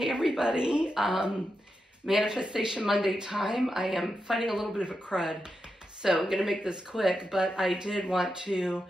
Hey everybody, um, Manifestation Monday time. I am fighting a little bit of a crud, so I'm gonna make this quick, but I did want to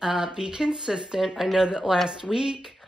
uh, be consistent. I know that last week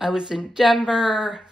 I was in Denver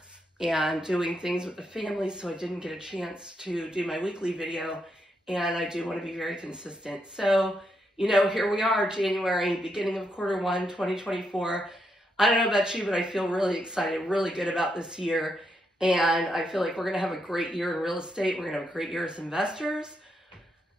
and doing things with the family, so I didn't get a chance to do my weekly video, and I do wanna be very consistent. So, you know, here we are, January, beginning of quarter one, 2024. I don't know about you, but I feel really excited, really good about this year. And I feel like we're going to have a great year in real estate. We're going to have a great year as investors.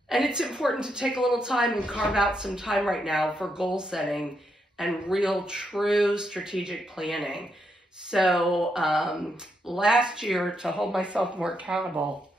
And it's important to take a little time and carve out some time right now for goal setting and real, true strategic planning. So um, last year, to hold myself more accountable,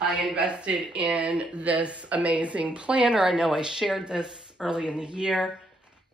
I invested in this amazing planner. I know I shared this early in the year.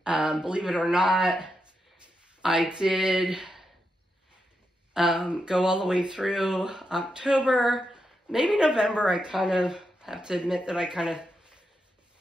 Um, believe it or not, I did um, go all the way through October. Maybe November, I kind of have to admit that I kind of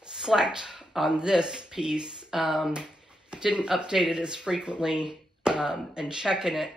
slacked on this piece. Um, didn't update it as frequently um, and checking it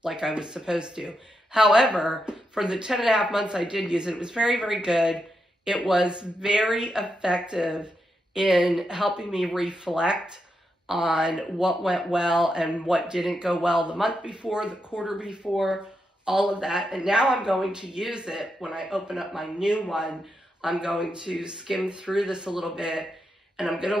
like I was supposed to. However, for the 10 and a half months I did use it, it was very, very good. It was very effective in helping me reflect on what went well and what didn't go well the month before, the quarter before, all of that. And now I'm going to use it when I open up my new one. I'm going to skim through this a little bit and I'm going to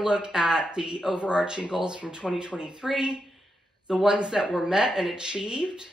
look at the overarching goals from 2023, the ones that were met and achieved,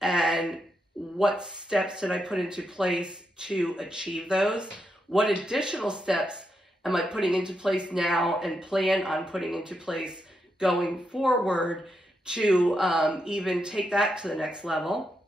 and what steps did I put into place to achieve those? What additional steps am I putting into place now and plan on putting into place going forward to um, even take that to the next level.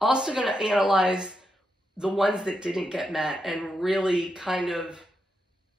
Also going to analyze the ones that didn't get met and really kind of,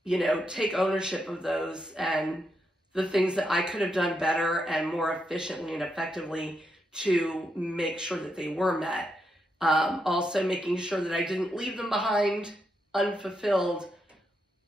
you know, take ownership of those and the things that I could have done better and more efficiently and effectively to make sure that they were met. Um, also making sure that I didn't leave them behind unfulfilled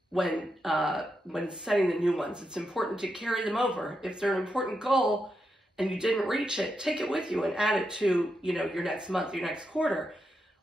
when uh, when setting the new ones. It's important to carry them over. If they're an important goal and you didn't reach it, take it with you and add it to you know your next month, your next quarter.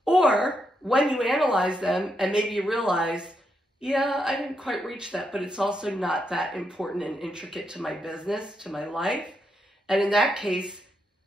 Or when you analyze them and maybe you realize, yeah, I didn't quite reach that, but it's also not that important and intricate to my business, to my life. And in that case,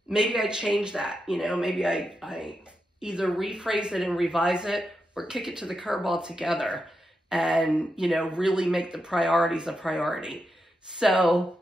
maybe I change that. You know, maybe I, I either rephrase it and revise it or kick it to the curb altogether and, you know, really make the priorities a priority. So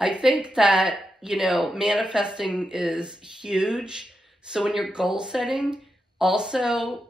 I think that, you know, manifesting is huge. So when you're goal setting, also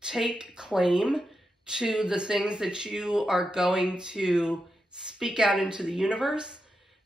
take claim to the things that you are going to speak out into the universe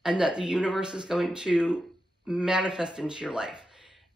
and that the universe is going to manifest into your life.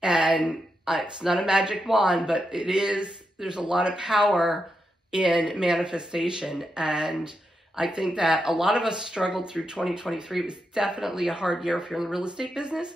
And uh, it's not a magic wand, but it is, there's a lot of power in manifestation. And I think that a lot of us struggled through 2023. It was definitely a hard year if you're in the real estate business.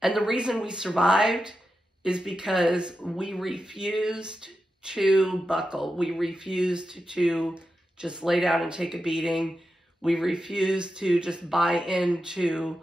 And the reason we survived is because we refused to buckle. We refused to just lay down and take a beating. We refused to just buy into,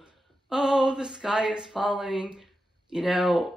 oh, the sky is falling. You know,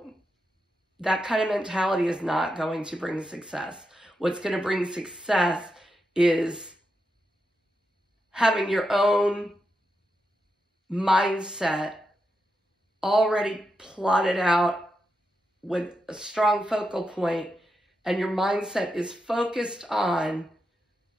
that kind of mentality is not going to bring success. What's going to bring success is having your own mindset already plotted out with a strong focal point and your mindset is focused on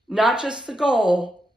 not just the goal.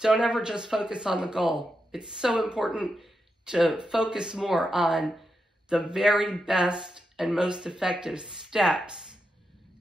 Don't ever just focus on the goal. It's so important to focus more on the very best and most effective steps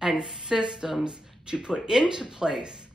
and systems to put into place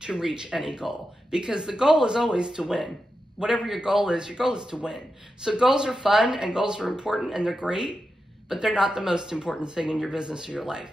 to reach any goal. Because the goal is always to win. Whatever your goal is, your goal is to win. So goals are fun and goals are important and they're great, but they're not the most important thing in your business or your life.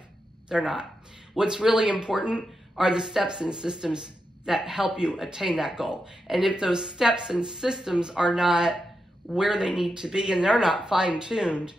They're not. What's really important are the steps and systems that help you attain that goal. And if those steps and systems are not where they need to be and they're not fine tuned,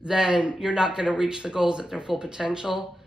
then you're not going to reach the goals at their full potential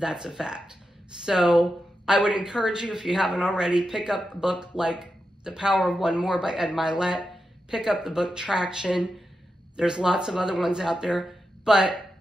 that's a fact. So I would encourage you, if you haven't already, pick up a book like The Power of One More by Ed Mylett. Pick up the book Traction. There's lots of other ones out there. But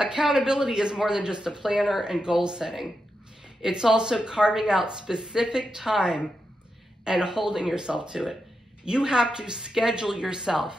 accountability is more than just a planner and goal setting. It's also carving out specific time and holding yourself to it. You have to schedule yourself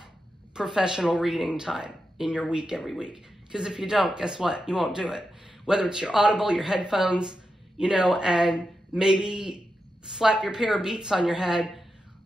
professional reading time in your week every week. Because if you don't, guess what? You won't do it. Whether it's your Audible, your headphones, you know, and maybe slap your pair of beats on your head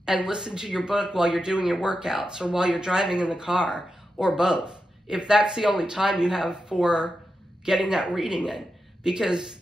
and listen to your book while you're doing your workouts or while you're driving in the car or both. If that's the only time you have for getting that reading in. Because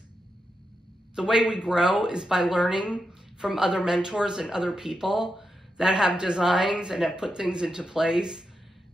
the way we grow is by learning from other mentors and other people that have designs and have put things into place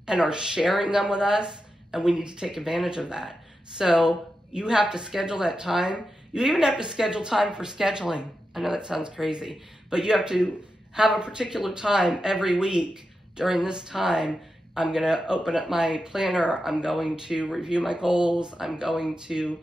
and are sharing them with us. And we need to take advantage of that. So you have to schedule that time. You even have to schedule time for scheduling. I know that sounds crazy, but you have to have a particular time every week during this time. I'm going to open up my planner. I'm going to review my goals. I'm going to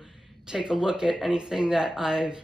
take a look at anything that I've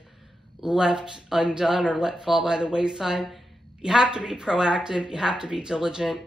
left undone or let fall by the wayside. You have to be proactive, you have to be diligent,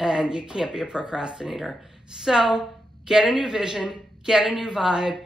and you can't be a procrastinator. So get a new vision, get a new vibe,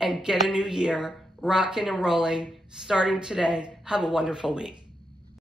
and get a new year rocking and rolling starting today. Have a wonderful week.